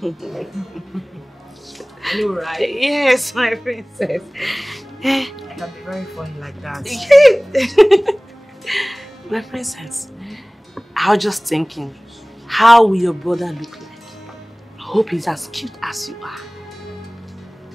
Know, right? Yes, my princess. Eh. I can be very funny like that. my princess, I was just thinking, how will your brother look like? I hope he's as cute as you are.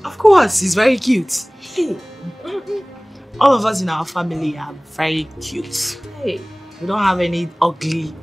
Of course, he's very cute. All of us in our family are very cute. Hey. We don't have any ugly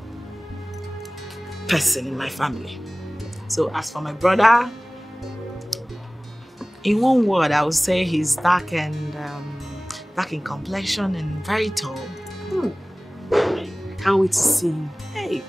person in my family. So as for my brother, in one word, I would say he's dark and um, dark in complexion and very tall. Hmm. Can't wait to see him. Hey,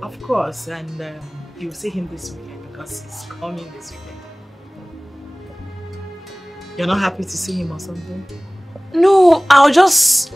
of course, and um, you'll see him this weekend because he's coming this weekend. You're not happy to see him or something? No, I was just...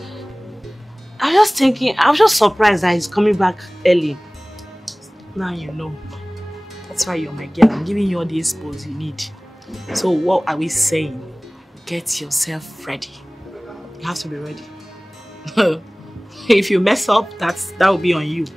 I was just thinking, I was just surprised that he's coming back early. Now you know. That's why you're my girl. I'm giving you all the expose you need. So what are we saying? Get yourself ready. You have to be ready. if you mess up, that's that will be on you.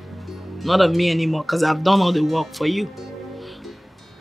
Not on me anymore because I've done all the work for you.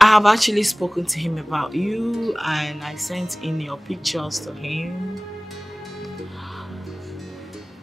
I have actually spoken to him about you and I sent in your pictures to him.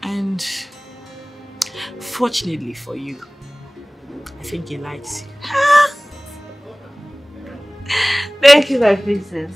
And fortunately for you, I think he likes you. Thank you, my princess.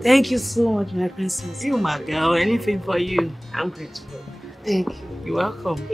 Thank you so much, my princess. You, my girl, anything for you. I'm grateful. Thank you. You're welcome.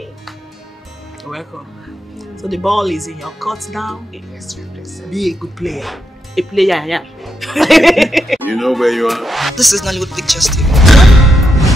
You're welcome. So the ball is in your court now. Yes, my princess. Be a good player. A player, yeah. you know where you are? This is Nollywood Pictures TV.